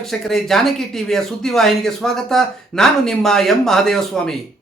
ವೀಕ್ಷಕರೇ ಜಾನಕಿ ಟಿವಿಯ ಸುದ್ದಿವಾಹಿನಿಗೆ ಸ್ವಾಗತ. ನಾನು ನಿಮ್ಮ ಎಂ. ಮಹಾದೇವಸ್ವಾಮಿ.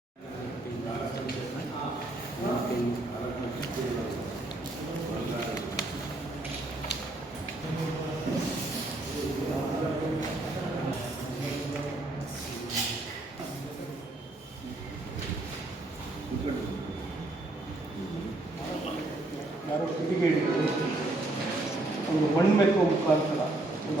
ಒಂದು ಮಣ್ಣು ಮೆತ್ತುವ ಮುಖಾಂತರ ಒಂದು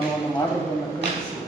ಅಪಮಾನವನ್ನು ಮಾಡಿರೋದನ್ನು ಖಂಡಿಸಿ.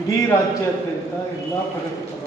ಇಡೀ ರಾಜ್ಯಾದ್ಯಂತ ಎಲ್ಲ ಪ್ರಗತಿಪರ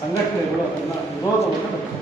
ಸಂಘಟನೆಗಳು ಅದನ್ನು ವಿರೋಧವನ್ನು ನಡೆಸಿವೆ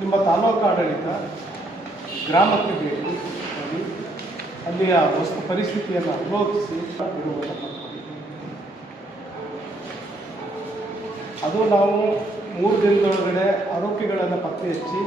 ನಿಮ್ಮ ತಾಲೂಕು ಆಡಳಿತ ಗ್ರಾಮಕ್ಕೆ ಭೇಟಿ ಮಾಡಿ ಅಲ್ಲಿಯ ವಸ್ತು ಪರಿಸ್ಥಿತಿಯನ್ನು ಅವಲೋಕಿಸಿ ಇರುವುದನ್ನು ಅದು ನಾವು ಮೂರು ದಿನದೊಳಗಡೆ ಆರೋಪಿಗಳನ್ನು ಪತ್ತೆ ಹಚ್ಚಿ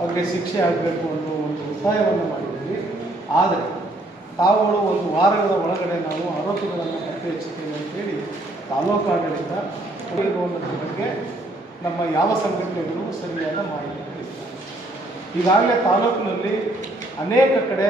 ಅವರಿಗೆ ಶಿಕ್ಷೆ ಆಗಬೇಕು ಅನ್ನೋ ಒಂದು ಒತ್ತಾಯವನ್ನು ಮಾಡಿದ್ದೀವಿ. ಆದರೆ ತಾವುಗಳು ಒಂದು ವಾರಗಳ ಒಳಗಡೆ ನಾವು ಆರೋಪಿಗಳನ್ನು ಪತ್ತೆ ಹಚ್ಚುತ್ತೇವೆ ಅಂತೇಳಿ ತಾಲೂಕು ಆಡಳಿತ ಬಗ್ಗೆ ನಮ್ಮ ಯಾವ ಸಂಘಟನೆಗಳು ಸರಿಯಾದ ಮಾಹಿತಿ. ಈಗಾಗಲೇ ತಾಲೂಕಿನಲ್ಲಿ ಅನೇಕ ಕಡೆ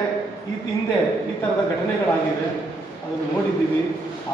ಈ ಹಿಂದೆ ಈ ಥರದ ಘಟನೆಗಳಾಗಿವೆ. ಅದನ್ನು ನೋಡಿದ್ದೀವಿ.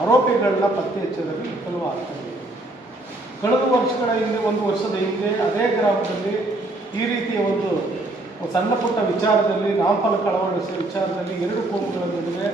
ಆರೋಪಿಗಳನ್ನ ಪತ್ತೆ ಹಚ್ಚೋದಕ್ಕೆ ವಿಫಲವಾಗ್ತದೆ. ಕಳೆದ ವರ್ಷಗಳ ಹಿಂದೆ, ಒಂದು ವರ್ಷದ ಹಿಂದೆ ಅದೇ ಗ್ರಾಮದಲ್ಲಿ ಈ ರೀತಿಯ ಒಂದು ಸಣ್ಣ ಪುಟ್ಟ ವಿಚಾರದಲ್ಲಿ ನಾಮಫಲಕ ಅಳವಡಿಸುವ ವಿಚಾರದಲ್ಲಿ ಎರಡು ಕೋಮುಗಳ ನಡುವೆ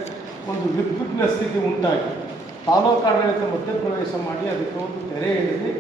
ಒಂದು ವಿದ್ವಿಗ್ನ ಸ್ಥಿತಿ ಉಂಟಾಗಿ ತಾಲೂಕು ಆಡಳಿತ ಮಧ್ಯಪ್ರವೇಶ ಮಾಡಿ ಅದಕ್ಕೆ ಒಂದು ತೆರೆ ಎಳೆದು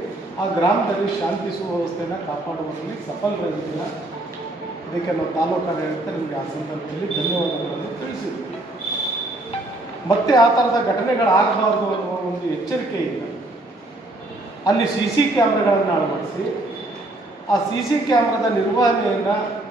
ಆ ಗ್ರಾಮದಲ್ಲಿ ಶಾಂತಿ ಸುವ್ಯವಸ್ಥೆಯನ್ನು ಕಾಪಾಡುವುದರಲ್ಲಿ ಸಫಲರಾಗಿಲ್ಲ ಅದಕ್ಕೆ ನಾವು ತಾಲೂಕು ಆಡಳಿತ ನಿಮಗೆ ಆ ಸಂದರ್ಭದಲ್ಲಿ ಧನ್ಯವಾದಗಳನ್ನು ತಿಳಿಸಿದ್ವಿ. ಮತ್ತೆ ಆ ಥರದ ಘಟನೆಗಳಾಗಬಾರ್ದು ಅನ್ನುವ ಒಂದು ಎಚ್ಚರಿಕೆ ಇಲ್ಲ. ಅಲ್ಲಿ ಸಿ ಸಿ ಕ್ಯಾಮ್ರಾಗಳನ್ನು ಅಳವಡಿಸಿ, ಆ ಸಿ ಸಿ ಕ್ಯಾಮ್ರಾದ ನಿರ್ವಹಣೆಯನ್ನು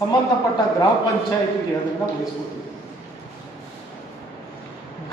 ಸಂಬಂಧಪಟ್ಟ ಗ್ರಾಮ ಪಂಚಾಯಿತಿಗೆ ಅದನ್ನು ವಹಿಸ್ಕೊಟ್ಟಿದೆ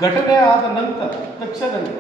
ಘಟನೆ ಆದ ನಂತರ, ತಕ್ಷಣವೇ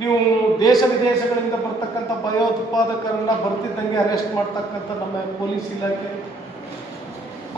ನೀವು ದೇಶ ವಿದೇಶಗಳಿಂದ ಬರ್ತಕ್ಕಂಥ ಭಯೋತ್ಪಾದಕರನ್ನ ಬರ್ತಿದ್ದಂಗೆ ಅರೆಸ್ಟ್ ಮಾಡ್ತಕ್ಕಂಥ ನಮ್ಮ ಪೊಲೀಸ್ ಇಲಾಖೆ,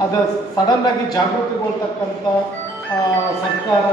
ಅದ ಸಡನ್ ಆಗಿ ಜಾಗೃತಿಗೊಳ್ತಕ್ಕಂಥ ಸರ್ಕಾರ,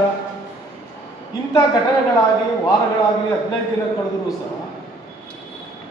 ಇಂಥ ಘಟನೆಗಳಾಗಿ ವಾರಗಳಾಗಿ ಹದಿನೈದು ದಿನ ಕಳೆದರೂ ಸಹ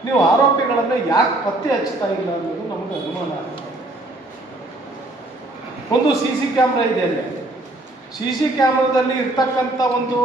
ನೀವು ಆರೋಪಿಗಳನ್ನು ಯಾಕೆ ಪತ್ತೆ ಹಚ್ತಾ ಇಲ್ಲ ಅನ್ನೋದು ನಮಗೆ ಅನುಮಾನ ಆಗುತ್ತೆ ಒಂದು ಸಿ ಸಿ ಕ್ಯಾಮ್ರಾ ಇದೆ ಅಲ್ಲಿ. ಸಿ ಸಿ ಕ್ಯಾಮ್ರಾದಲ್ಲಿ ಇರ್ತಕ್ಕಂಥ ಒಂದು,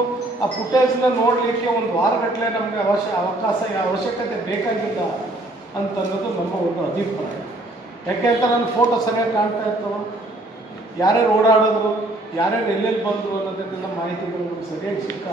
ಆ ಫುಟೇಜ್ನ ನೋಡಲಿಕ್ಕೆ ಒಂದು ವಾರಗಟ್ಟಲೆ ನಮಗೆ ಅವಶ್ಯ, ಅವಕಾಶ, ಅವಶ್ಯಕತೆ ಬೇಕಾಗಿಲ್ಲ ಅಂತ ಅನ್ನೋದು ನಮ್ಮ ಒಂದು ಅಭಿಪ್ರಾಯ. ಯಾಕೆ ಅಂತ ನನ್ನ ಫೋಟೋ ಸರಿಯಾಗಿ ಕಾಣ್ತಾ ಇರ್ತವ ಯಾರ್ಯಾರು ಓಡಾಡಿದ್ರು, ಯಾರ್ಯಾರು ಎಲ್ಲೆಲ್ಲಿ ಬಂದರು ಅನ್ನೋದನ್ನೆಲ್ಲ ಮಾಹಿತಿಗಳು ಸರಿಯಾಗಿ ಸಿಕ್ಕ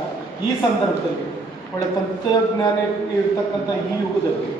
ಈ ಸಂದರ್ಭದಲ್ಲಿ, ಒಳ್ಳೆ ತಂತ್ರಜ್ಞಾನ ಇರ್ತಕ್ಕಂಥ ಈ ಯುಗದಲ್ಲಿ.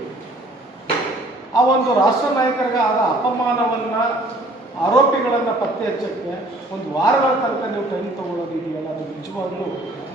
ಆ ಒಂದು ರಾಷ್ಟ್ರ ನಾಯಕರಿಗೆ ಆದ ಅಪಮಾನವನ್ನು ಆರೋಪಿಗಳನ್ನು ಪತ್ತೆ ಹಚ್ಚಕ್ಕೆ ಒಂದು ವಾರಗಳ ತನಕ ನೀವು ಟೈಮ್ ತೊಗೊಳ್ಳೋದು ಇದೆಯಲ್ಲ? ಅದು ನಿಜವಾಗ್ಲೂ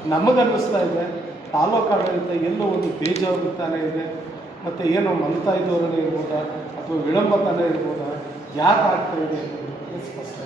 ನಮಗನ್ನಿಸ್ತಾ ಇದೆ. ತಾಲೂಕು ಆಡಳಿತ ಎಲ್ಲೋ ಒಂದು ಬೇಜವಾಬ್ದಾರಿ ಇದೆ. ಮತ್ತು ಏನೋ ಮಮತಾ ಇದ್ದವರೇ ಇರ್ಬೋದಾ? ಅಥವಾ ವಿಳಂಬತನ ಇರ್ಬೋದಾ? ಯಾಕೆ ಆಗ್ತಾ ಇದೆ ಅನ್ನೋದು ಸ್ಪಷ್ಟ.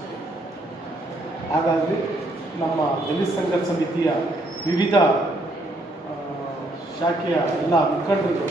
ಹಾಗಾಗಿ ನಮ್ಮ ದಲಿತ ಸಂಘ ಸಮಿತಿಯ ವಿವಿಧ ಶಾಖೆಯ ಎಲ್ಲ ಮುಖಂಡರು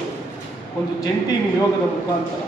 ಒಂದು ಜಂಟಿ ನಿಯೋಗದ ಮುಖಾಂತರ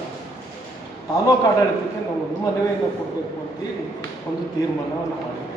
ತಾಲೂಕು ಆಡಳಿತಕ್ಕೆ ನಾವು ನಿಮ್ಮ ಮನವಿಯನ್ನು ಕೊಡಬೇಕು ಅಂತೇಳಿ ಒಂದು ತೀರ್ಮಾನವನ್ನು ಮಾಡಿದ್ದೇವೆ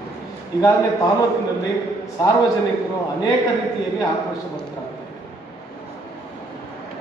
ಈಗಾಗಲೇ ತಾಲೂಕಿನಲ್ಲಿ ಸಾರ್ವಜನಿಕರು ಅನೇಕ ರೀತಿಯಲ್ಲಿ ಆಕ್ರೋಶ ಬರ್ತಾರೆ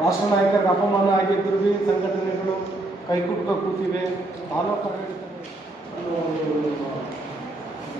ರಾಷ್ಟ್ರ ನಾಯಕರಿಗೆ ಅಪಮಾನ ಆಗಿದ್ದರೂ ಭೀ ಸಂಘಟನೆಗಳು ಕೈಕುಟ್ಕ ಕೂತಿವೆ. ತಾಲೂಕು ಆಡಳಿತ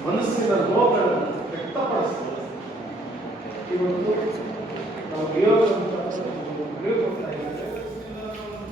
ಮನಸ್ಸಿನ ನೋವುಗಳನ್ನು ವ್ಯಕ್ತಪಡಿಸ್ತದೆ ಇವತ್ತು ನಾವು ಅಂತ.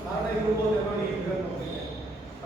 ಕಾರಣ ಇರ್ಬೋದೇನೋ ಈ ವಿಧಗಳಿಗೆ ಅನ್ನೋದು ನಮ್ಗೆ ಏನು ಯಾರು ಜವಾಬ್ದಾರಿ ಅವ್ರ ಮೇಲೂ ಸಹ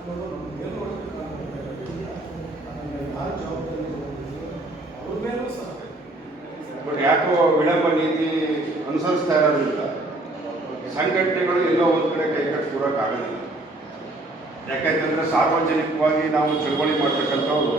ಬಟ್ ಯಾಕೋ ವಿಳಂಬ ನೀತಿ ಅನುಸರಿಸ್ತಾ ಇರೋದ್ರಿಂದ ಸಂಘಟನೆಗಳು ಎಲ್ಲೋ ಒಂದು ಕಡೆ ಕೈ ಕಟ್ಟಿ ಕೂರೋಕ್ಕಾಗಲಿಲ್ಲ ಯಾಕಂತಂದ್ರೆ ಸಾರ್ವಜನಿಕವಾಗಿ ನಾವು ಚಳವಳಿ ಮಾಡ್ತಕ್ಕಂಥವ್ರು,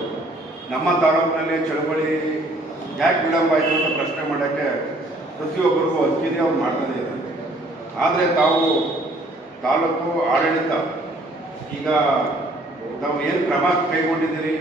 ನಮ್ಮ ತಾಲೂಕಿನಲ್ಲಿ ಚಳವಳಿ ಯಾಕೆ ವಿಳಂಬ ಆಯಿತು ಅಂತ ಪ್ರಶ್ನೆ ಮಾಡೋಕ್ಕೆ ಪ್ರತಿಯೊಬ್ಬರಿಗೂ ಅದ್ಕಿದೆ ಅವ್ರು ಮಾಡ್ತಾನೆ ಇದ್ದಾರೆ. ಆದರೆ ತಾವು ತಾಲೂಕು ಆಡಳಿತ ಈಗ ನಾವು ಏನು ಕ್ರಮ ಕೈಗೊಂಡಿದ್ದೀರಿ?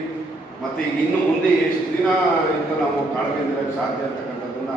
ಮತ್ತು ಈಗ ಇನ್ನು ಮುಂದೆ ಎಷ್ಟು ದಿನ ಇಂತ ನಾವು ತಾಳ್ಮೆಯಿಂದಿರಕ್ಕೆ ಸಾಧ್ಯ ಅಂತಕ್ಕಂಥದ್ದನ್ನು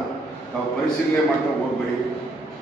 ನಾವು ಪರಿಶೀಲನೆ ಮಾಡ್ತಾ ಹೋಗ್ಬೇಡಿ.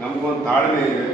ನಮಗೊಂದು ತಾಳ್ಮೆ ಇದೆ.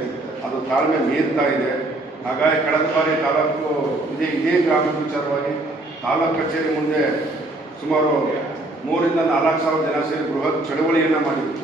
ಅದು ತಾಳ್ಮೆ ಮೀರ್ತಾ ಇದೆ. ಹಾಗಾಗಿ ಕಳೆದ ಬಾರಿ ತಾಲೂಕು ಇದೇ ಇದೇ ಗ್ರಾಮದ ವಿಚಾರವಾಗಿ ತಾಲೂಕು ಕಚೇರಿ ಮುಂದೆ ಸುಮಾರು ಮೂರಿಂದ ನಾಲ್ಕು ಸಾವಿರ ಜನ ಸೇರಿ ಬೃಹತ್ ಚಳವಳಿಯನ್ನು ಮಾಡಿದ್ವಿ.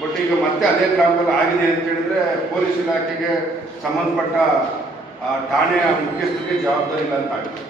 ಬಟ್ ಈಗ ಮತ್ತೆ ಅದೇ ಗ್ರಾಮದಲ್ಲಿ ಆಗಿದೆ ಅಂತ ಹೇಳಿದ್ರೆ ಪೊಲೀಸ್ ಇಲಾಖೆಗೆ ಸಂಬಂಧಪಟ್ಟ ಠಾಣೆಯ ಮುಖ್ಯಸ್ಥರಿಗೆ ಜವಾಬ್ದಾರಿ ಇಲ್ಲ ಅಂತ ಆಗುತ್ತೆ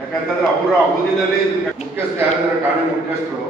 ಯಾಕಂತಂದ್ರೆ ಅವರ ಅವಧಿನಲ್ಲಿ ಮುಖ್ಯಸ್ಥ ಯಾರಂದ್ರೆ ಠಾಣೆ ಮುಖ್ಯಸ್ಥರು,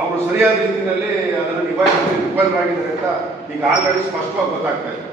ಅವರು ಸರಿಯಾದ ರೀತಿಯಲ್ಲಿ ಅದನ್ನು ನಿಭಾಯಿಸಲು ವಿಫಲರಾಗಿದ್ದಾರೆ ಅಂತ ಈಗ ಆಲ್ರೆಡಿ ಸ್ಪಷ್ಟವಾಗಿ ಗೊತ್ತಾಗ್ತಾ ಇದೆ.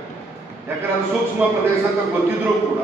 ಯಾಕಂದ್ರೆ ಅದು ಸೂಕ್ಷ್ಮ ಪ್ರದೇಶ ಅಂತ ಗೊತ್ತಿದ್ರೂ ಕೂಡ,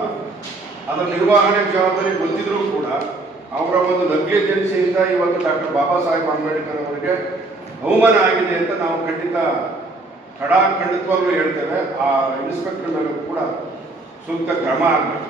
ಅದರ ನಿರ್ವಹಣೆ ಜವಾಬ್ದಾರಿ ಗೊತ್ತಿದ್ರೂ ಕೂಡ, ಅವರ ಒಂದು ನೆಗ್ಲಿಜೆನ್ಸಿಯಿಂದ ಇವತ್ತು ಡಾಕ್ಟರ್ ಬಾಬಾ ಸಾಹೇಬ್ ಅಂಬೇಡ್ಕರ್ ಅವರಿಗೆ ಅವಮಾನ ಆಗಿದೆ ಅಂತ ನಾವು ಖಂಡಿತ ಖಡಾಖಂಡಿತವಾಗ್ಲೂ ಹೇಳ್ತೇವೆ. ಆ ಇನ್ಸ್ಪೆಕ್ಟರ್ ಮೇಲೂ ಕೂಡ ಸೂಕ್ತ ಕ್ರಮ ಆಗಬೇಕು.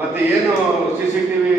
ಮತ್ತೆ ಏನು ಸಿ ಸಿ ಟಿ ವಿ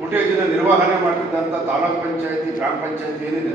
ಫುಟೇಜಿನ ನಿರ್ವಹಣೆ ಮಾಡ್ತಿದ್ದಂಥ ತಾಲೂಕ್ ಪಂಚಾಯತಿ, ಗ್ರಾಮ ಪಂಚಾಯತಿ ಏನಿದೆ,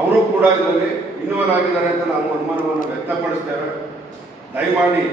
ಅವರು ಕೂಡ ಇದರಲ್ಲಿ ಇನ್ವಾಲ್ವ್ ಆಗಿದ್ದಾರೆ ಅಂತ ನಾವು ಅನುಮಾನವನ್ನು ವ್ಯಕ್ತಪಡಿಸ್ತೇವೆ. ದಯಮಾಡಿ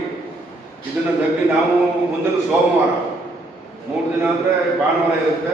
ಇದನ್ನು ತಗ್ಗಿ ನಾವು ಮುಂದಿನ ಸೋಮವಾರ, ಮೂರು ದಿನ ಅಂದರೆ ಭಾನುವಾರ ಇರುತ್ತೆ.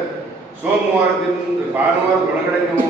ಸೋಮವಾರದಿಂದ ಭಾನುವಾರದೊಳಗಡೆ ನೀವು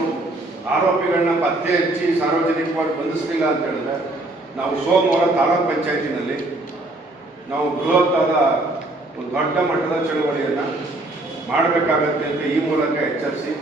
ಆರೋಪಿಗಳನ್ನ ಪತ್ತೆ ಹಚ್ಚಿ ಸಾರ್ವಜನಿಕವಾಗಿ ಬಂಧಿಸಲಿಲ್ಲ ಅಂತ ಹೇಳಿದ್ರೆ, ನಾವು ಸೋಮವಾರ ತಾಲೂಕ್ ಪಂಚಾಯತಿನಲ್ಲಿ ನಾವು ಬೃಹತ್ತಾದ ಒಂದು ದೊಡ್ಡ ಮಟ್ಟದ ಚಳುವಳಿಯನ್ನು ಮಾಡಬೇಕಾಗತ್ತೆ ಅಂತ ಈ ಮೂಲಕ ಎಚ್ಚರಿಸಿ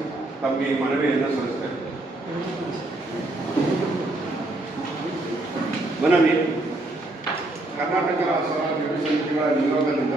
ತಮ್ಮ ಈ ಮನವಿಯನ್ನು ಸಲ್ಲಿಸ್ತೇವೆ ಮನವಿ ಕರ್ನಾಟಕ ರಾಜ್ಯ ಸಮಿತಿಗಳ ನಿಯೋಗದಿಂದ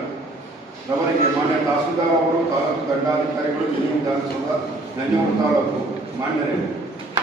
ರವರಿಗೆ ಮಾನ್ಯ ತಹಸೀಲ್ದಾರ್ ಅವರು, ತಾಲೂಕು ದಂಡಾಧಿಕಾರಿಗಳು, ಜಿಲ್ಲೆ ವಿಧಾನಸೌಧ ನಂಜೂರು ತಾಲೂಕು ಮಾನ್ಯರೇ.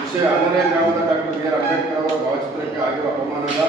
ವಿಷಯ ಹನ್ನನೇ ಗ್ರಾಮದ ಡಾಕ್ಟರ್ ಬಿ ಆರ್ ಅಂಬೇಡ್ಕರ್ ಅವರ ಭಾವಚಿತ್ರಕ್ಕೆ ಆಗಿರುವ ಅಪಮಾನದ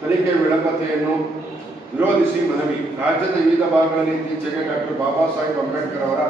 ತನಿಖೆ ವಿಳಂಬತೆಯನ್ನು ವಿರೋಧಿಸಿ ಮನವಿ. ರಾಜ್ಯದ ವಿವಿಧ ಭಾಗಗಳಲ್ಲಿ ಇತ್ತೀಚೆಗೆ ಡಾಕ್ಟರ್ ಬಾಬಾ ಸಾಹೇಬ್ ಅಂಬೇಡ್ಕರ್ ಅವರ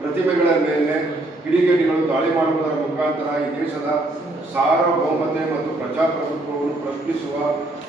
ಪ್ರತಿಮೆಗಳ ಮೇಲೆ ಕಿಡಿಗೇಡಿಗಳು ದಾಳಿ ಮಾಡುವುದರ ಮುಖಾಂತರ ಈ ದೇಶದ ಸಾರ್ವಭೌಮತೆ ಮತ್ತು ಪ್ರಜಾಪ್ರಭುತ್ವವನ್ನು ಪ್ರಶ್ನಿಸುವ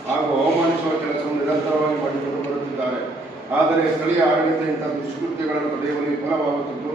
ಹಾಗೂ ಅವಮಾನಿಸುವ ಕೆಲಸವನ್ನು ನಿರಂತರವಾಗಿ ಮಾಡಿಕೊಂಡು ಬರುತ್ತಿದ್ದಾರೆ. ಆದರೆ ಸ್ಥಳೀಯ ಆಡಳಿತ ಇಂತಹ ದುಷ್ಕೃತ್ಯಗಳನ್ನು ತಡೆಯುವಲ್ಲಿ ವಿಫಲವಾಗುತ್ತಿದ್ದು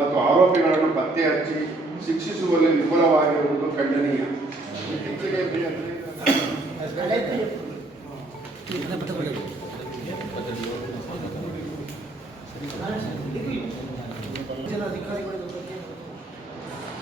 ಮತ್ತು ಆರೋಪಿಗಳನ್ನು ಪತ್ತೆ ಹಚ್ಚಿ ಶಿಕ್ಷಿಸುವಲ್ಲಿ ವಿಫಲವಾಗಿರುವುದು ಖಂಡನೀಯ.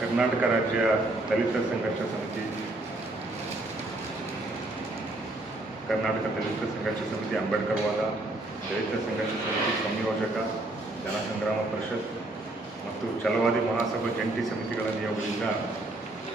ಕರ್ನಾಟಕ ರಾಜ್ಯ ದಲಿತ ಸಂಘರ್ಷ ಸಮಿತಿ, ಕರ್ನಾಟಕ ದಲಿತ ಸಂಘರ್ಷ ಸಮಿತಿ ಅಂಬೇಡ್ಕರ್ ವಾದ ದಲಿತ ಸಂಘರ್ಷ ಸಮಿತಿ ಸಂಯೋಜಕ, ಜನಸಂಗ್ರಾಮ ಪರಿಷತ್ ಮತ್ತು ಛಲವಾದಿ ಮಹಾಸಭಾ ಜಂಟಿ ಸಮಿತಿಗಳ ನಿಯೋಗದಿಂದ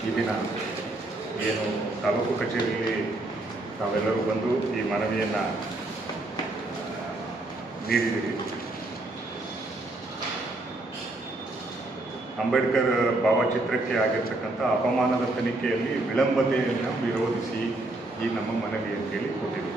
ಈ ದಿನ ಏನು ತಾಲೂಕು ಕಚೇರಿಯಲ್ಲಿ ತಾವೆಲ್ಲರೂ ಬಂದು ಈ ಮನವಿಯನ್ನು ನೀಡಿದ್ದೀರಿ ಅಂಬೇಡ್ಕರ್ ಭಾವಚಿತ್ರಕ್ಕೆ ಆಗಿರ್ತಕ್ಕಂಥ ಅಪಮಾನದ ತನಿಖೆಯಲ್ಲಿ ವಿಳಂಬತೆಯನ್ನು ವಿರೋಧಿಸಿ ಈ ನಮ್ಮ ಮನವಿ ಅಂತೇಳಿ ಕೊಟ್ಟಿದೆ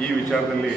ಈ ವಿಚಾರದಲ್ಲಿ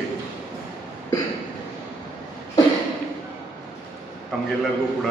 ತಮಗೆಲ್ಲರಿಗೂ ಕೂಡ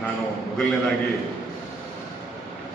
ನಾನು ಮೊದಲನೇದಾಗಿ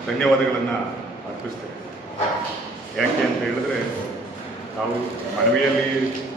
ಧನ್ಯವಾದಗಳನ್ನು ಅರ್ಪಿಸ್ತೇನೆ ಯಾಕೆ ಅಂತ ಹೇಳಿದ್ರೆ ತಾವು ಮನವಿಯಲ್ಲಿ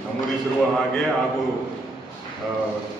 ನಮೂದಿಸಿರುವ ಹಾಗೆ ಹಾಗೂ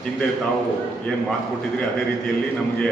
ಹಿಂದೆ ತಾವು ಏನು ಮಾತು ಕೊಟ್ಟಿದ್ರಿ ಅದೇ ರೀತಿಯಲ್ಲಿ ನಮಗೆ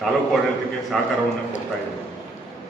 ತಾಲೂಕು ಆಡಳಿತಕ್ಕೆ ಸಹಕಾರವನ್ನು ಕೊಡ್ತಾ ಇದ್ದೀವಿ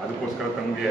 ಅದಕ್ಕೋಸ್ಕರ ತಮಗೆ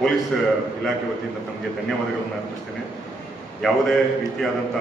ಪೊಲೀಸ್ ಇಲಾಖೆ ವತಿಯಿಂದ ತಮಗೆ ಧನ್ಯವಾದಗಳನ್ನು ಅರ್ಪಿಸ್ತೇನೆ. ಯಾವುದೇ ರೀತಿಯಾದಂಥ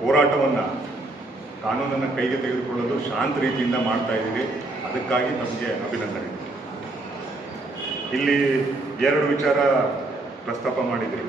ಹೋರಾಟವನ್ನು ಕಾನೂನನ್ನು ಕೈಗೆ ತೆಗೆದುಕೊಳ್ಳಲು ಶಾಂತ ರೀತಿಯಿಂದ ಮಾಡ್ತಾ ಇದ್ದೀವಿ ಅದಕ್ಕಾಗಿ ನಮಗೆ ಅಭಿನಂದನೆ ಇಲ್ಲಿ ಎರಡು ವಿಚಾರ ಪ್ರಸ್ತಾಪ ಮಾಡಿದ್ರಿ.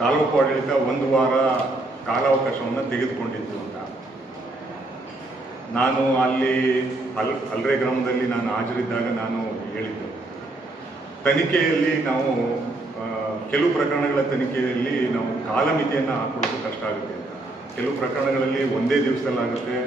ತಾಲೂಕು ಆಡಳಿತ ಒಂದು ವಾರ ಕಾಲಾವಕಾಶವನ್ನು ತೆಗೆದುಕೊಂಡಿದ್ದು ಅಂತ. ನಾನು ಅಲ್ಲಿ ಅಲ್, ಅಲ್ರೆ ಗ್ರಾಮದಲ್ಲಿ ನಾನು ಹಾಜರಿದ್ದಾಗ ನಾನು ಹೇಳಿದ್ದೆ. ತನಿಖೆಯಲ್ಲಿ ನಾವು ಕೆಲವು ಪ್ರಕರಣಗಳ ತನಿಖೆಯಲ್ಲಿ ನಾವು ಕಾಲಮಿತಿಯನ್ನು ಹಾಕೊಳ್ಳೋದು ಕಷ್ಟ ಆಗುತ್ತೆ ಅಂತ. ಕೆಲವು ಪ್ರಕರಣಗಳಲ್ಲಿ ಒಂದೇ ದಿವಸದಲ್ಲಾಗುತ್ತೆ,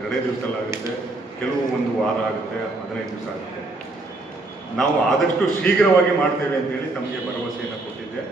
ಎರಡೇ ದಿವಸದಲ್ಲಾಗುತ್ತೆ, ಕೆಲವು ಒಂದು ವಾರ ಆಗುತ್ತೆ, ಹದಿನೈದು ದಿವಸ ಆಗುತ್ತೆ. ನಾವು ಆದಷ್ಟು ಶೀಘ್ರವಾಗಿ ಮಾಡ್ತೇವೆ ಅಂತೇಳಿ ತಮಗೆ ಭರವಸೆಯನ್ನು ಕೊಟ್ಟಿದ್ದೆ.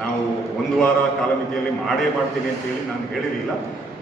ನಾವು ಒಂದು ವಾರ ಕಾಲಮಿತಿಯಲ್ಲಿ ಮಾಡೇ ಮಾಡ್ತೀನಿ ಅಂತೇಳಿ ನಾನು ಹೇಳಿರಲಿಲ್ಲ.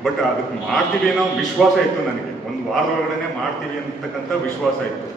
ಬಟ್ ಅದಕ್ಕೆ ಮಾಡ್ತೀವಿ ಅನ್ನೋ ವಿಶ್ವಾಸ ಇತ್ತು ನನಗೆ. ಒಂದು ವಾರದೊಳಗಡೆ ಮಾಡ್ತೀವಿ ಅಂತಕ್ಕಂಥ ವಿಶ್ವಾಸ ಇತ್ತು.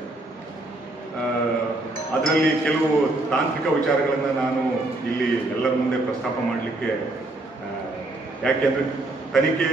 ಅದರಲ್ಲಿ ಕೆಲವು ತಾಂತ್ರಿಕ ವಿಚಾರಗಳನ್ನು ನಾನು ಇಲ್ಲಿ ಎಲ್ಲರ ಮುಂದೆ ಪ್ರಸ್ತಾಪ ಮಾಡಲಿಕ್ಕೆ ಯಾಕೆಂದರೆ ತನಿಖೆ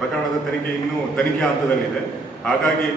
ಪ್ರಕರಣದ ತನಿಖೆ ಇನ್ನೂ ತನಿಖೆ ಹಂತದಲ್ಲಿದೆ. ಹಾಗಾಗಿ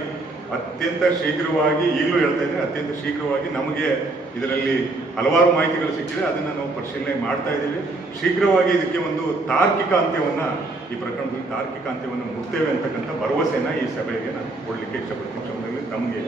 ಅತ್ಯಂತ ಶೀಘ್ರವಾಗಿ ಈಗಲೂ ಹೇಳ್ತಾ ಇದ್ದೀನಿ ಅತ್ಯಂತ ಶೀಘ್ರವಾಗಿ ನಮಗೆ ಇದರಲ್ಲಿ ಹಲವಾರು ಮಾಹಿತಿಗಳು ಸಿಕ್ಕಿದೆ. ಅದನ್ನು ನಾವು ಪರಿಶೀಲನೆ ಮಾಡ್ತಾ ಇದ್ದೀವಿ. ಶೀಘ್ರವಾಗಿ ಇದಕ್ಕೆ ಒಂದು ತಾರ್ಕಿಕ ಅಂತ್ಯವನ್ನು ಈ ಪ್ರಕರಣದಲ್ಲಿ ತಾರ್ಕಿಕ ಅಂತ್ಯವನ್ನು ಮುಟ್ತೇವೆ ಅಂತಕ್ಕಂಥ ಭರವಸೆನ ಈ ಸಭೆಗೆ ನಾನು ಕೊಡಲಿಕ್ಕೆ ಇಷ್ಟಪಡ್ತೀನಿ. ಸಮಯದಲ್ಲಿ ತಮಗೆ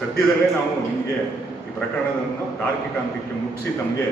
ಸದ್ಯದಲ್ಲೇ ನಾವು ನಿಮಗೆ ಈ ಪ್ರಕರಣವನ್ನು ತಾರ್ಕಿಕ ಅಂತ್ಯಕ್ಕೆ ಮುಟ್ಟಿಸಿ ತಮಗೆ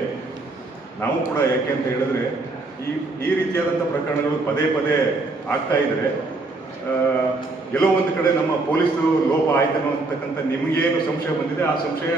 ನಾವು ಕೂಡ ಯಾಕೆ ಅಂತ ಹೇಳಿದ್ರೆ ಈ ಈ ರೀತಿಯಾದಂಥ ಪ್ರಕರಣಗಳು ಪದೇ ಪದೇ ಆಗ್ತಾ ಇದ್ರೆ ಆ, ಎಲ್ಲೋ ಒಂದು ಕಡೆ ನಮ್ಮ ಪೊಲೀಸರು ಲೋಪ ಆಯ್ತನೋ ಅಂತಕ್ಕಂಥ ನಿಮಗೇನು ಸಂಶಯ ಬಂದಿದೆ, ಆ ಸಂಶಯ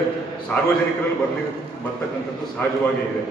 ಸಾರ್ವಜನಿಕರಲ್ಲಿ ಬರಲಿ ಬರ್ತಕ್ಕಂಥದ್ದು ಸಹಜವಾಗೇ ಇದೆ.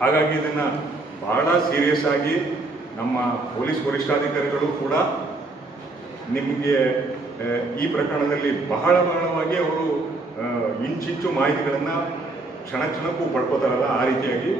ಹಾಗಾಗಿ ಇದನ್ನು ಬಹಳ ಸೀರಿಯಸ್ ಆಗಿ ನಮ್ಮ ಪೊಲೀಸ್ ವರಿಷ್ಠಾಧಿಕಾರಿಗಳು ಕೂಡ ನಿಮಗೆ ಈ ಪ್ರಕರಣದಲ್ಲಿ ಬಹಳ ಬಹಳವಾಗಿ ಅವರು ಇಂಚಿಂಚು ಮಾಹಿತಿಗಳನ್ನು ಕ್ಷಣ ಕ್ಷಣಕ್ಕೂ ಪಡ್ಕೋತಾರಲ್ಲ, ಆ ರೀತಿಯಾಗಿ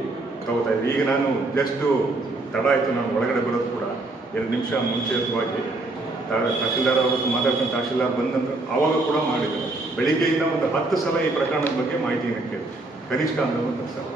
ತಗೋತಾ ಇದ್ದೀವಿ ಈಗ ನಾನು ಜಸ್ಟು ತಡ ಆಯಿತು, ನಾನು ಒಳಗಡೆ ಬರೋದು ಕೂಡ. ಎರಡು ನಿಮಿಷ ಮುಂಚಿತವಾಗಿ ಇರುವಾಗಿ ತಹಶೀಲ್ದಾರ್ ಅವರು ಮಾತಾಡ್ಕೊಂಡು ತಹಶೀಲ್ದಾರ್ ಬಂದಂತ ಆವಾಗ ಕೂಡ ಮಾಡಿದ್ರು. ಬೆಳಿಗ್ಗೆಯಿಂದ ಒಂದು ಹತ್ತು ಸಲ ಈ ಪ್ರಕರಣದ ಬಗ್ಗೆ ಮಾಹಿತಿಯನ್ನು ಕೇಳಿ ಕನಿಷ್ಠ ಅಂದ್ರೆ ಒಂದು ಸಲ.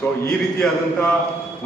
ಸೊ ಈ ರೀತಿಯಾದಂಥ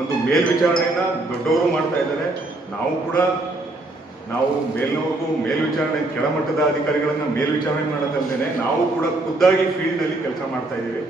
ಒಂದು ಮೇಲ್ವಿಚಾರಣೆಯನ್ನು ದೊಡ್ಡವರು ಮಾಡ್ತಾ ಇದ್ದಾರೆ. ನಾವು ಕೂಡ ನಾವು ಮೇಲ್ನವರೆಗೂ ಮೇಲ್ವಿಚಾರಣೆ ಕೆಳಮಟ್ಟದ ಅಧಿಕಾರಿಗಳನ್ನು ಮೇಲ್ವಿಚಾರಣೆ ಮಾಡೋದಲ್ಲದೆ ನಾವು ಕೂಡ ಖುದ್ದಾಗಿ ಫೀಲ್ಡಲ್ಲಿ ಕೆಲಸ ಮಾಡ್ತಾ ಇದ್ದೀವಿ.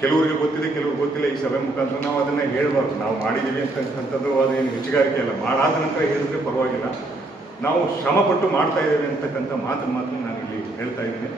ಕೆಲವರಿಗೆ ಗೊತ್ತಿದೆ, ಕೆಲವ್ರಿಗೆ ಗೊತ್ತಿಲ್ಲ. ಈ ಸಭೆ ಮುಖಾಂತರ ನಾವು ಅದನ್ನ ಹೇಳ್ಬಾರ್ದು. ನಾವು ಮಾಡಿದ್ದೀವಿ ಅಂತಕ್ಕಂಥದ್ದು ಅದೇನು ಹೆಚ್ಚುಗಾರಿಕೆ ಅಲ್ಲ. ಮಾಡಾದ ನಂತರ ಹೇಳಿದ್ರೆ ಪರವಾಗಿಲ್ಲ. ನಾವು ಶ್ರಮಪಟ್ಟು ಮಾಡ್ತಾ ಇದ್ದೇವೆ ಅಂತಕ್ಕಂಥ ಮಾತನ್ನು ಮಾತ್ರ ನಾನು ಇಲ್ಲಿ ಹೇಳ್ತಾ ಇದ್ದೀನಿ.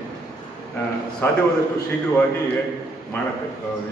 ಸಾಧ್ಯವಾದಷ್ಟು ಶೀಘ್ರವಾಗಿ ಮಾಡಕ್ಕೆ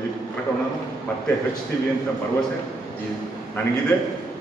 ಈ ಪ್ರಕರಣ ಮತ್ತೆ ಹಚ್ತೀವಿ ಅಂತ ಭರವಸೆ ಈ ನನಗಿದೆ.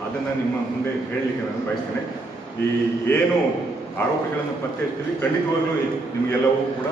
ಅದನ್ನು ನಿಮ್ಮ ಮುಂದೆ ಹೇಳಲಿಕ್ಕೆ ನಾನು ಬಯಸ್ತೇನೆ. ಈ ಏನು ಆರೋಪಿಗಳನ್ನು ಪತ್ತೆ ಹಚ್ತೀವಿ, ಖಂಡಿತವಾಗ್ಲೂ ನಿಮಗೆಲ್ಲವೂ ಕೂಡ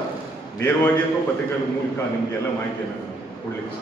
ನೇರವಾಗಿ ಅಥವಾ ಪತ್ರಿಕೆಗಳ ಮೂಲಕ ನಿಮಗೆಲ್ಲ ಮಾಹಿತಿಯನ್ನು ಕೊಡಲಿಕ್ಕೆ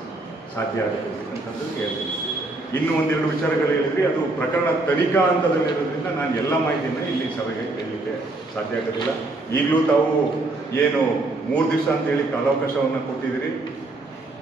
ಸಾಧ್ಯ ಆಗುತ್ತೆ ಅಂತಂದ್ರೆ ಹೇಳ್ತೀನಿ. ಇನ್ನು ಒಂದೆರಡು ವಿಚಾರಗಳು ಹೇಳಿದ್ರಿ, ಅದು ಪ್ರಕರಣ ತನಿಖಾ ಹಂತದಲ್ಲಿರೋದ್ರಿಂದ ನಾನು ಎಲ್ಲ ಮಾಹಿತಿಯನ್ನು ಇಲ್ಲಿ ಸಭೆಗೆ ಹೇಳಲಿಕ್ಕೆ ಸಾಧ್ಯ ಆಗೋದಿಲ್ಲ. ಈಗಲೂ ತಾವು ಏನು ಮೂರು ದಿವಸ ಅಂತ ಹೇಳಿ ಕಾಲಾವಕಾಶವನ್ನು ಕೊಟ್ಟಿದ್ದೀರಿ.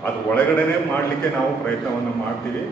ಅದು ಒಳಗಡೆನೆ ಮಾಡಲಿಕ್ಕೆ ನಾವು ಪ್ರಯತ್ನವನ್ನು ಮಾಡ್ತೀವಿ.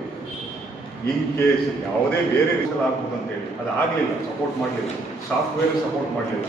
ಇನ್ ಕೇಸ್ ಯಾವುದೇ ಬೇರೆ ರೀತಿಯಲ್ಲಿ ಆಗ್ಬೋದು ಅಂತ ಹೇಳಿ. ಅದು ಆಗಲಿಲ್ಲ, ಸಪೋರ್ಟ್ ಮಾಡಲಿಲ್ಲ. ಸಾಫ್ಟ್ವೇರ್ ಸಪೋರ್ಟ್ ಮಾಡಲಿಲ್ಲ.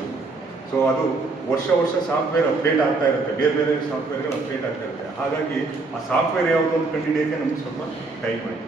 ಸೊ ಅದು ವರ್ಷ ವರ್ಷ ಸಾಫ್ಟ್ವೇರ್ ಅಪ್ಡೇಟ್ ಆಗ್ತಾ ಇರುತ್ತೆ. ಬೇರೆ ಬೇರೆ ಸಾಫ್ಟ್ವೇರ್ಗಳು ಅಪ್ಡೇಟ್ ಆಗ್ತಾ ಇರುತ್ತೆ. ಹಾಗಾಗಿ ಆ ಸಾಫ್ಟ್ವೇರ್ ಯಾವುದು ಅಂತ ಕಂಡುಹಿಡಿಯೋಕ್ಕೆ ನಮ್ಗೆ ಸ್ವಲ್ಪ ಟೈಮ್ ಆಯಿತು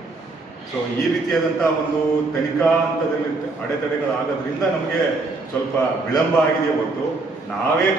ಸೊ ಈ ರೀತಿಯಾದಂಥ ಒಂದು ತನಿಖಾ ಹಂತದಲ್ಲಿ ಅಡೆತಡೆಗಳಾಗೋದ್ರಿಂದ ನಮಗೆ ಸ್ವಲ್ಪ ವಿಳಂಬ ಆಗಿದೆ ಹೊರತು ನಾವೇ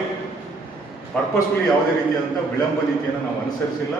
ಪರ್ಪಸ್ಫುಲಿ ಯಾವುದೇ ರೀತಿಯಾದಂಥ ವಿಳಂಬ ನೀತಿಯನ್ನು ನಾವು ಅನುಸರಿಸಿಲ್ಲ.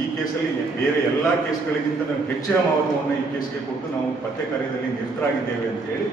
ಈ ಕೇಸಲ್ಲಿ ಬೇರೆ ಎಲ್ಲ ಕೇಸ್ಗಳಿಗಿಂತ ನಾವು ಹೆಚ್ಚಿನ ಮಹತ್ವವನ್ನು ಈ ಕೇಸ್ಗೆ ಕೊಟ್ಟು ನಾವು ಪತ್ತೆ ಕಾರ್ಯದಲ್ಲಿ ನಿರತರಾಗಿದ್ದೇವೆ ಅಂತ ಹೇಳಿ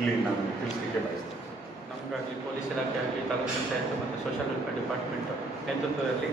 ಇಲ್ಲಿ ನಾನು ತಿಳಿಸಲಿಕ್ಕೆ ಬಯಸ್ತೇನೆ. ನಮಗಾಗಲಿ ಪೊಲೀಸ್ ಇಲಾಖೆ ಆಗಲಿ, ತಾಲೂಕು ಪಂಚಾಯತ್ ಮತ್ತು ಸೋಷಿಯಲ್ ವೆಲ್ಫೇರ್ ಡಿಪಾರ್ಟ್ಮೆಂಟ್ ನೇತೃತ್ವದಲ್ಲಿ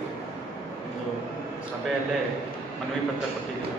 ಒಂದು ಸಭೆಯಲ್ಲೇ ಮನವಿ ಪತ್ರ ಕೊಟ್ಟಿದ್ದೀವಿ.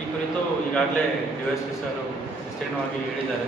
ಈ ಕುರಿತು ಈಗಾಗಲೇ ಡಿ ಎಸ್ ಪಿ ಸರು ವಿಸ್ತೀರ್ಣವಾಗಿ ಹೇಳಿದ್ದಾರೆ.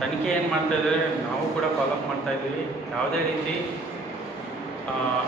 ತನಿಖೆ ಏನು ಮಾಡ್ತಾ ಇದ್ದಾರೆ, ನಾವು ಕೂಡ ಫಾಲೋಅಪ್ ಮಾಡ್ತಾ ಇದ್ದೀವಿ. ಯಾವುದೇ ರೀತಿ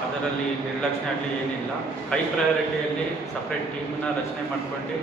ಅದರಲ್ಲಿ ನಿರ್ಲಕ್ಷ್ಯ ಆಗಲಿ ಏನಿಲ್ಲ. ಹೈ ಪ್ರಯಾರಿಟಿಯಲ್ಲಿ ಸಪ್ರೇಟ್ ಟೀಮನ್ನ ರಚನೆ ಮಾಡ್ಕೊಂಡು,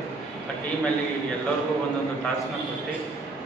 ಆ ಟೀಮಲ್ಲಿ ಎಲ್ಲರಿಗೂ ಒಂದೊಂದು ಟಾಸ್ಕ್ನ ಕೊಟ್ಟು,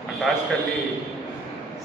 ಆ ಟಾಸ್ಕಲ್ಲಿ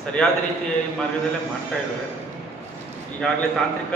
ಸರಿಯಾದ ರೀತಿ ಮಾರ್ಗದಲ್ಲೇ ಮಾಡ್ತಾ ಇದ್ದಾರೆ. ಈಗಾಗಲೇ ತಾಂತ್ರಿಕ,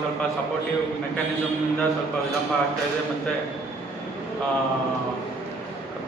ಸ್ವಲ್ಪ ಸಪೋರ್ಟಿವ್ ಮೆಕ್ಯಾನಿಸಮ್ನಿಂದ ಸ್ವಲ್ಪ ವಿಳಂಬ ಆಗ್ತಾ ಇದೆ ಮತ್ತು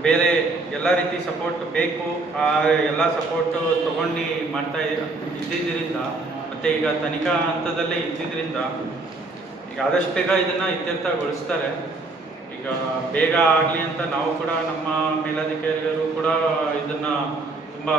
ಬೇರೆ ಎಲ್ಲ ರೀತಿ ಸಪೋರ್ಟ್ ಬೇಕು, ಆ ಎಲ್ಲ ಸಪೋರ್ಟು ತೊಗೊಂಡು ಮಾಡ್ತಾ ಇದ್ದಿದ್ದರಿಂದ ಮತ್ತು ಈಗ ತನಿಖಾ ಹಂತದಲ್ಲೇ ಇದ್ದಿದ್ದರಿಂದ ಈಗ ಆದಷ್ಟು ಬೇಗ ಇದನ್ನು ಇತ್ಯರ್ಥಗೊಳಿಸ್ತಾರೆ. ಈಗ ಬೇಗ ಆಗಲಿ ಅಂತ ನಾವು ಕೂಡ ನಮ್ಮ ಮೇಲಧಿಕಾರಿಗಳು ಕೂಡ ಇದನ್ನು ತುಂಬ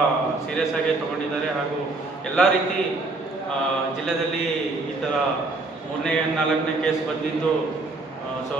ಸೀರಿಯಸ್ ಆಗಿ ತಗೊಂಡಿದ್ದಾರೆ ಹಾಗೂ ಎಲ್ಲ ರೀತಿ ಜಿಲ್ಲೆಯಲ್ಲಿ ಈ ಥರ ಮೂರನೇ ನಾಲ್ಕನೇ ಕೇಸ್ ಬಂದಿದ್ದು ಸೊ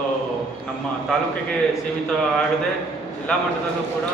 ನಮ್ಮ ತಾಲೂಕಿಗೆ ಸೀಮಿತ ಆಗದೆ ಜಿಲ್ಲಾ ಮಟ್ಟದಲ್ಲೂ ಕೂಡ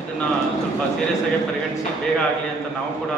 ಇದನ್ನು ಸ್ವಲ್ಪ ಸೀರಿಯಸ್ ಆಗಿ ಪರಿಗಣಿಸಿ ಬೇಗ ಆಗಲಿ ಅಂತ ನಾವು ಕೂಡ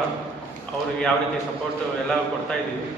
ಅವ್ರಿಗೆ ಯಾವ ರೀತಿ ಸಪೋರ್ಟ್ ಎಲ್ಲ ಕೊಡ್ತಾ ಇದ್ದೀವಿ.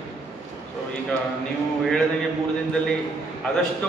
ಸೊ ಈಗ ನೀವು ಹೇಳಿದಂಗೆ ಮೂರು ದಿನದಲ್ಲಿ ಆದಷ್ಟು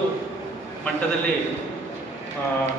ಮಟ್ಟದಲ್ಲಿ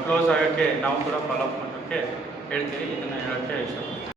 ಕ್ಲೋಸ್ ಆಗೋಕ್ಕೆ ನಾವು ಕೂಡ ಫಾಲೋಅಪ್ ಮಾಡೋಕ್ಕೆ ಹೇಳ್ತೀವಿ ಇದನ್ನು ಹೇಳೋಕ್ಕೆ ಇಷ್ಟಪಡ್ತೀನಿ